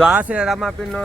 જો આ છે રામાપીરનો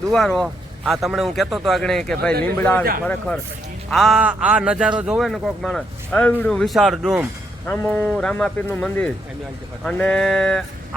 દુવારો આ તમને હું કહેતો હતો આગળ કે ભાઈ લીમડા ખરેખર આ આ નજારો જોવે ને કોઈક માણસ એવડું વિશાળ ડૂમ આમ રામાપીરનું મંદિર અને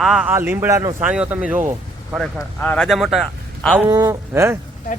આ આ લીમડાનો સાંયો તમે જોવો ખરેખર. આ રાજા મોટા આવું હે?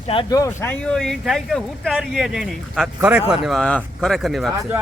તાજો સાઈઓ એ થાય કે ઉતારીએ તેની આ ખરેખરની વાત હા ખરેખરની આ વાત છે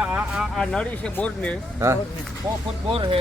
આ નળી છે હા. સો ફૂટ બોર છે.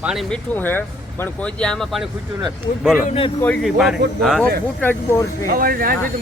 પાણી મીઠું છે. પણ કોઈ દી આમાં પાણી ખૂટ્યું નથી. બોલો. ને કોઈ દી પાણી. ફૂટ બોર જ બોર છે.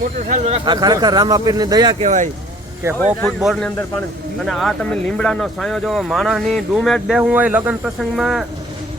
મોટર ચાલુ ખરેખર રામાપીરની દયા કહેવાય કે સો ફૂટ બોરની અંદર પાણી. અને આ તમે લીમડાનો સાયો જો માણસની ડુમેટ બેહવું હોય લગ્ન પ્રસંગમાં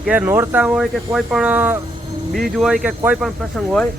કે નોરતા હોય કે કોઈ પણ બીજ હોય કે કોઈ પણ પ્રસંગ હોય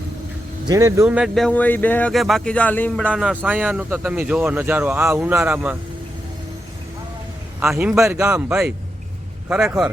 જેને ડુમેટ બેહવું હોય એ બે કે બાકી જો આ લીમડાના સાયાનું તો તમે જોવો નજારો આ ઉનાળામાં. આ હિંબર ગામ ભાઈ ખરેખર.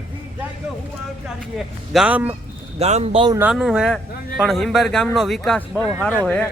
ગામ ગામ બહુ નાનું છે પણ હિંબર ગામનો વિકાસ બહુ સારો છે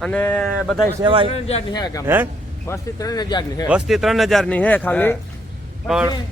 અને બધા ગામ. હે? વસ્તી ત્રણ હજારની છે ખાલી પણ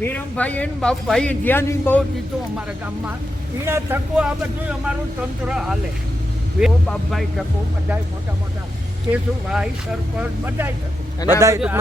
વિરમભાઈ અને બાપભાઈ જ્યાંની બહુ દીધું અમારા ગામમાં એના થકો આ બધું અમારું તંત્ર હાલે. બાપભાઈ થકો બધાય મોટા મોટા કેશુભાઈ સરપંચ બધા થકો.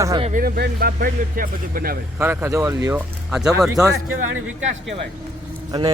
બધું વીરમભાઈ બાપભાઈ જ છે બધું બનાવે. ખરેખર જોવા લ્યો આ જબરજસ્ત વિકાસ કહેવાય. અને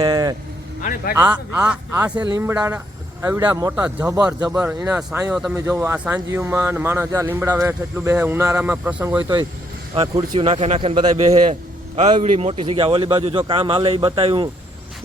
આ આ આ છે લીમડા એવડા મોટા જબર જબર. એના સાંયો તમે જોવો આ સાંજીયુમાં ને માણસ જ્યાં લીમડા વેઠ એટલું બેહે ઉનાળામાં પ્રસંગ હોય તોય આ ખુરશીઓ નાખે નાખે ને બધા બેહે. એવડી મોટી જગ્યા ઓલી બાજુ જો કામ હાલે એ બતાવ્યું.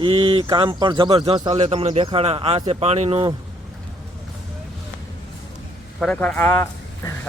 એ કામ પણ જબરજસ્ત હાલે તમને દેખાડા આ છે પાણીનું. ખરેખર આ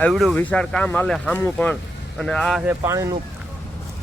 એવડું વિશાળ કામ હાલે સામું પણ. અને આ છે પાણીનું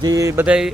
જે બધાય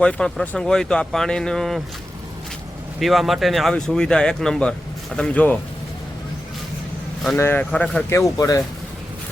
કોઈ પણ પ્રસંગ હોય તો આ પાણીનું પીવા માટેની આવી સુવિધા એક નંબર. આ તમે જુઓ. અને ખરેખર કેવું પડે?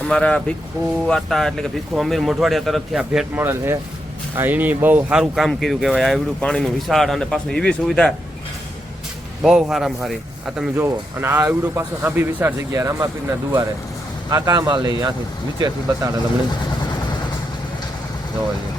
અમારા ભીખુ આતા એટલે કે ભીખુ અમીર મોઢવાડિયા તરફથી આ ભેટ મળેલ છે. આ એણી બહુ સારું કામ કર્યું કહેવાય, આ એવડું પાણીનું વિશાળ અને પાછું એવી સુવિધા બહુ સારામાં સારી આ તમે જુઓ. અને આ એવડું પાછું હાંભી વિશાળ જગ્યા, રામાપીરના દુવારે. આ કામ લઈ ત્યાંથી નીચેથી બતાડે તમને જોવો.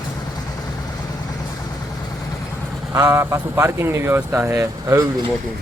આ પાછું પાર્કિંગની વ્યવસ્થા છે. હવડું મોટું.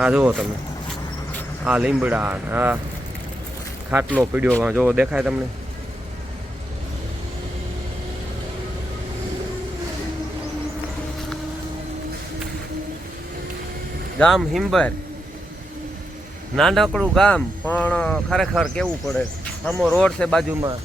આ જુઓ તમે. આ લીમડા આ ખાટલો પીડ્યો જોવો દેખાય તમને? ગામ હિંબર. નાનકડું ગામ, પણ ખરેખર કેવું પડે? આમો રોડ છે બાજુમાં.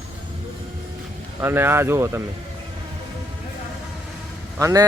અને આ જુઓ તમે. અને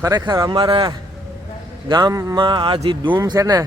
ખરેખર અમારા ગામમાં આ જે ડૂમ છે ને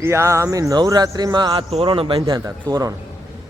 એ આ અમે નવરાત્રિમાં આ તોરણ બાંધ્યા હતા તોરણ.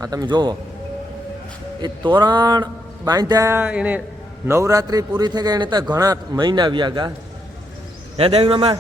આ તમે જુઓ એ તોરણ બાંધ્યા એને નવરાત્રિ પૂરી થઈ ગઈ એને તો ઘણા મહિના આવ્યા ગયા. હે દેવી મામા?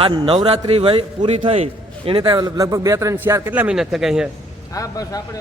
આ નવરાત્રિ વય પૂરી થઈ એને તો લગભગ બે ત્રણ ચાર કેટલા મહિના થઈ ગયા છે હા બસ આપણે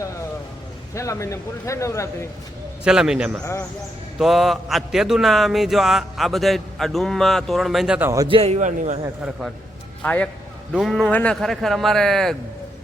છેલ્લા મહિને પૂરી થાય નવરાત્રિ. છેલ્લા મહિનામાં. તો આ તેદુના અમે જો આ આ બધા આ ડૂમમાં તોરણ બાંધ્યા હતા. હજે યુવાનીમાં હે ખરેખર. આ એક ડૂમનું હે ને ખરેખર અમારે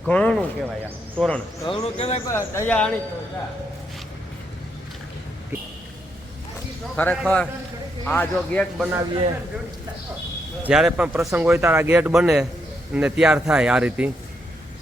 ઘણું કહેવાય આ તોરણ. ઘણું કહેવાય પણ દયા આણી ખરેખર આ જો ગેટ બનાવીએ જ્યારે પણ પ્રસંગ હોય ત્યારે આ ગેટ બને ને તૈયાર થાય આ રીતે.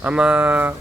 આમાં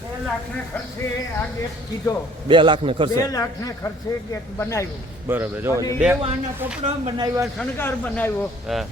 બે લાખને ખર્ચે આ ગેટ કીધો. બે લાખને બે ખર્ચે લાખના ખર્ચે ગેટ બનાવ્યું. બરાબર જો બે એવાના કપડા બનાવ્યા શણગાર બનાવ્યો.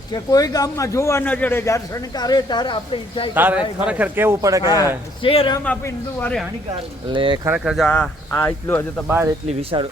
કે કોઈ ગામમાં જોવા ન જડે જ્યારે શણગારે તારે આપણે ઈચ્છા તારે ખરેખર કેવું પડે કે શેર આમ આપીને દુવારે હાનિકાર એટલે ખરેખર જો આ આ એટલું હજુ તો બહાર એટલી વિશાળ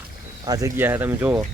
આ જગ્યા છે તમે જુઓ.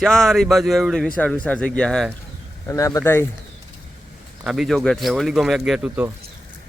ચારી બાજુ એવડી વિશાળ વિશાળ જગ્યા હે. અને આ બધાય આ બીજો ગેટ છે ઓલીગોમ એક ગેટ હતો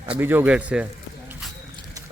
આ બીજો ગેટ છે.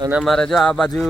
અને અમારે જો આ બાજુ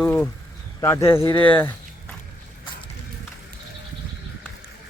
ટાઢે હીરે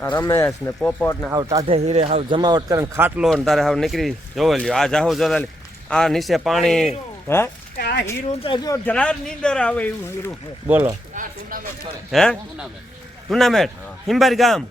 આ રમેશ ને પોપટ ને હાવ ટાઢે હીરે હાવ જમાવટ કરે ખાટલો ને તારે હાવ નીકળી જોવે લ્યો. આ જાહો જલાલી આ નીચે પાણી. હે? આ હીરું તો જો ધરાર નીંદર આવે એવું હીરું બોલો. હે? ટુર્નામેન્ટ? હિંબારી ગામ?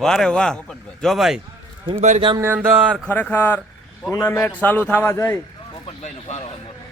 વારે વાહ. જો ભાઈ હિંબારી ગામની અંદર ખરેખર ટુર્નામેન્ટ ચાલુ થવા જોઈએ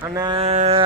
અને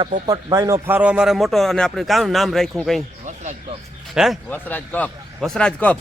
પોપટભાઈનો ફારો અમારે મોટો અને આપણે કામ નામ રાખ્યું કઈ? વસરાજ કપ. હે? વસરાજ કપ. વસરાજ કપ.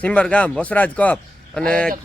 સિમ્બર ગામ વસરાજ કપ. અને કેદુ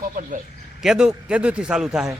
કેદું કેદુંથી ચાલુ થાય?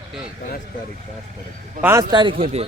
પાંચ તારીખેથી.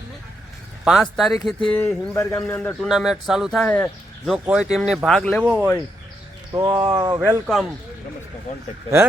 પાંચ તારીખેથી હિંબર ગામની અંદર ટુર્નામેન્ટ ચાલુ થાય. જો કોઈ ટીમને ભાગ લેવો હોય તો વેલકમ. હે?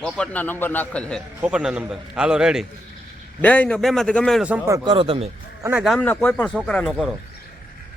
પોપટના નંબર નાખેલ છે. પોપટના નંબર. હાલો રેડી બે નો બેમાંથી ગમે એનો સંપર્ક કરો તમે. અને ગામના કોઈ પણ છોકરાનો કરો.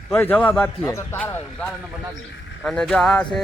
તોય જવાબ આપીએ. અને જો આ છે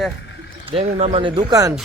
દેવી મામાની દુકાન.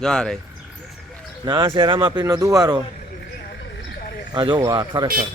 જો આ રહી ને આ છે રામાપીરનો દુવારો. આ જોવો આ ખરેખર.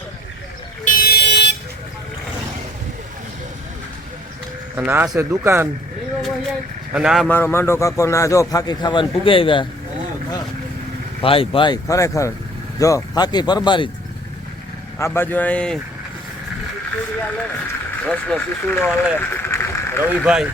અને આ છે દુકાન. અને આ મારો માંડો કાકો ના જો ફાકી ખાવાનું પૂગે આવ્યા. ભાઈ ભાઈ, ખરેખર. જો, ફાકી પરબારી. આ બાજુ અહીં રસનો શિશુડો હાલે. રવિભાઈ.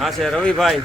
આ છે રવિભાઈ.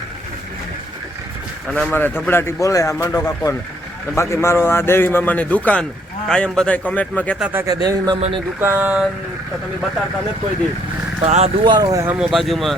અને અમારે ધબડાટી બોલે આ માંડો કાકોને. બાકી મારો આ દેવી મામાની દુકાન. કાયમ બધા કમેન્ટમાં કહેતા હતા કે દેવી મામાની દુકાન તો તમે બતાવતા નથી કોઈ દી. પણ આ દુવારો હોય સામો બાજુમાં.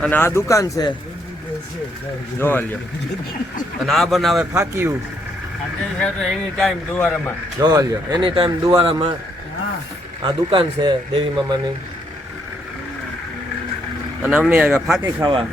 અને આ દુકાન છે. જોવા લ્યો. અને આ બનાવે ફાકીયું. એની ટાઈમ દુવારામાં જોવા લ્યો. એની ટાઈમ દુવારામાં આ દુકાન છે દેવી મામાની. અને અમે આવ્યા ફાકી ખાવા.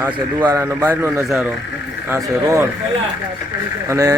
આ છે દુવારાનો બહારનો નજારો. આ છે રોડ. અને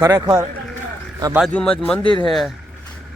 ખરેખર આ બાજુમાં જ મંદિર છે.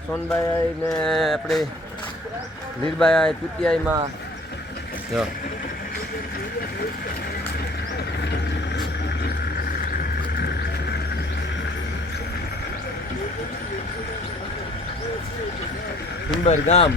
સોનબાઈ ને આપણે વીરબાઈ પીટીઆઈમાં જો. સુંદર ગામ.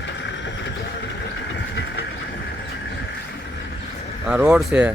આ રોડ છે.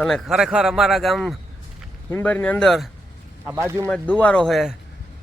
અને ખરેખર અમારા ગામ હિંબરની અંદર આ બાજુમાં જ દુવારો છે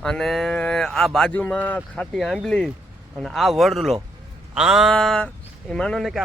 અને આ બાજુમાં ખાટી આંબલી અને આ વડલો. આ, એ માનો ને કે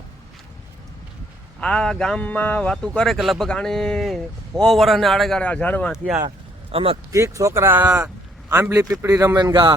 આ ગામમાં વાતું કરે કે લગભગ આની સો વર્ષને આડેગાડે આ ઝાડવા થયા. આમાં કેક છોકરા આંબલી પીપળી રમે ને ગા,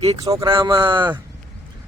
કીક છોકરા આમાં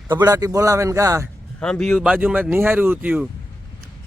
ધબડાટી બોલાવે ને ગા. સાંભળ્યું બાજુમાં જ નિહાર્યું ઉત્યું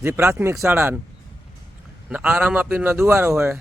જે પ્રાથમિક શાળા ને આ રામાપીરનો દુવારો હોય.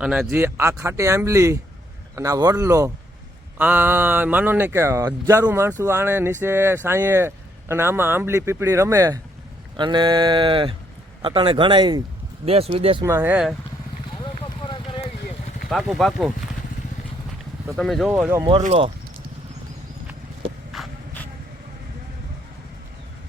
અને જે આ ખાટી આંબલી અને આ વડલો, આ માનો ને કે હજારો માણસો આણે નીચે સાંયે અને આમાં આંબલી પીપળી રમે. અને અટાણે ઘણા દેશ વિદેશમાં હે. પાકું પાકું. તો તમે જોવો, જો મોરલો.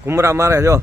ઘુમરા મારે, જો.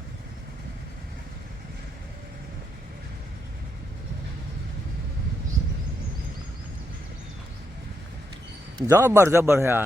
જબર જબર હે આ.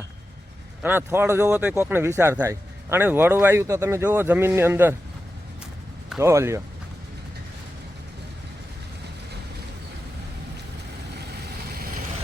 અને આ થડ જોવો તો કોકને વિચાર થાય. અને વળવાયું તો તમે જોવો જમીનની અંદર. જોવો લ્યો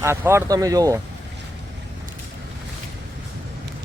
આ થડ તમે જોવો.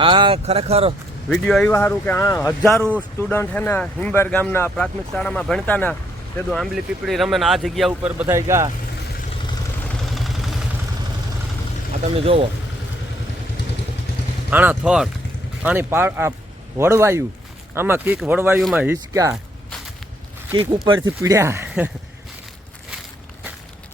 આ ખરેખર વીડિયો આવ્યા સારું કે આ હજારો સ્ટુડન્ટ છે ને હિંબર ગામના પ્રાથમિક શાળામાં ભણતા ને તે તો આંબલી પીપળી રમે આ જગ્યા ઉપર બધા ગયા આ તમે જોવો. આણા થોર. આની પા આ વળવાયું આમાં કીક વળવાયુંમાં હિંચકા. કીક ઉપરથી પીડ્યા.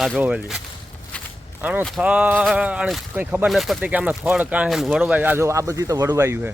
આ જોવેલી આનું થળ આની કંઈ ખબર નથી પડતી કે આમાં થળ કાં હે વળવાયું. આ જો, આ બધી તો વળવાયું છે.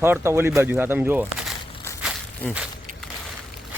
થળ તો ઓલી બાજુ આ તમે જુઓ.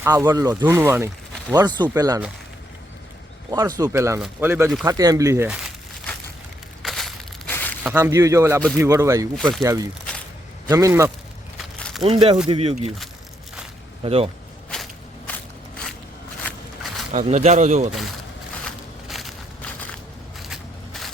આ વડલો, જૂનવાણી. વર્ષો પહેલાંનો. વર્ષો પહેલાંનો. ઓલી બાજુ ખાતી આંબલી છે. વ્યૂ જો આ બધી વળવાયું, ઉપરથી આવ્યું. જમીનમાં ઊંડે સુધી વ્યુ ગયું. જો. આ નજારો જોવો તમે.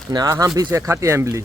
અને આ હાંભી છે ખાટી આંબલી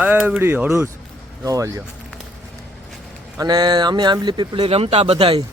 આવડી હળુસ રવાલિયો અને અમે આંબલી પીપળી રમતા બધાય.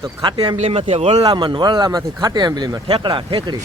તો ખાટી આંબલીમાંથી વળલામાં ને વળલામાંથી ખાટી આંબલીમાં ઠેકડા, ઠેકડી.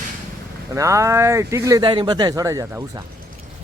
અને આ ટીગલી દાયની બધાય સડાઈ જતા ઉષા.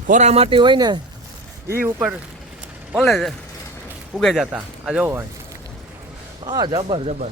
ખોરા માટી હોય ને એ ઉપર પલે ઉગે જતા. આ જોવો હા જબર જબર.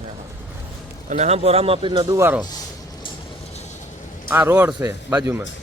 અને હાંભો રામાપીરનો દુવારો. આ રોડ છે બાજુમાં.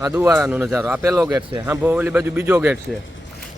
આ દુવારાનો નજારો. આ પહેલો ગેટ છે. હા ઓલી બાજુ બીજો ગેટ છે.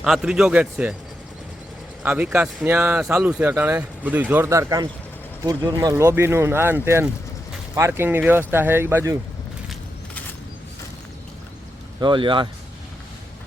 આ ત્રીજો ગેટ છે. આ વિકાસ ત્યાં ચાલુ છે અટાણે. બધું જોરદાર કામ. પૂરજોરમાં લોબીનું નાન તેન પાર્કિંગની વ્યવસ્થા છે એ બાજુ. લ્યો આ.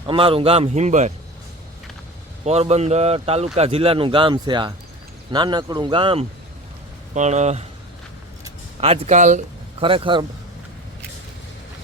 અમારું ગામ હિંબર. પોરબંદર તાલુકા જિલ્લાનું ગામ છે આ. નાનકડું ગામ. પણ આજકાલ ખરેખર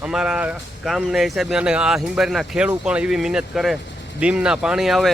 અમારા કામને હિસાબે અને આ હિંબરના ખેડૂ પણ એવી મહેનત કરે, ડીમના પાણી આવે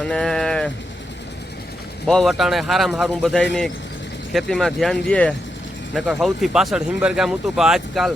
અને બહુ વટાણે હારામાં સારું બધાયની ખેતીમાં ધ્યાન દે. નકર સૌથી પાછળ હિંબર ગામ હતું, પણ આજકાલ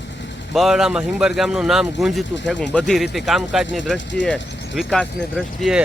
બરડામાં હિંબર ગામનું નામ ગુંજતું થેગું બધી રીતે કામકાજની દ્રષ્ટિએ, વિકાસની દ્રષ્ટિએ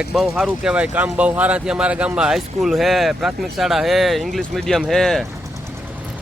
એક બહુ સારું કહેવાય. કામ બહુ સારાથી અમારા ગામમાં હાઈસ્કૂલ હે, પ્રાથમિક શાળા હે ઇંગ્લિશ મીડિયમ હે,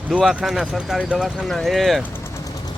દવાખાના, સરકારી દવાખાના હે.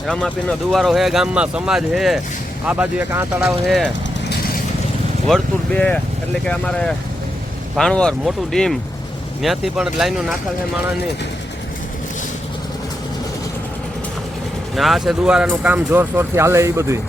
રામાપીરનો દુવારો હે, ગામમાં સમાજ છે આ બાજુ એક આ હે. વર્તુળ બે, એટલે કે અમારે ભાણવર, મોટું ડીમ. ત્યાંથી પણ લાઈનો નાખેલ છે માણસની ને આ છે દુવારાનું કામ જોરશોરથી હાલે એ બધું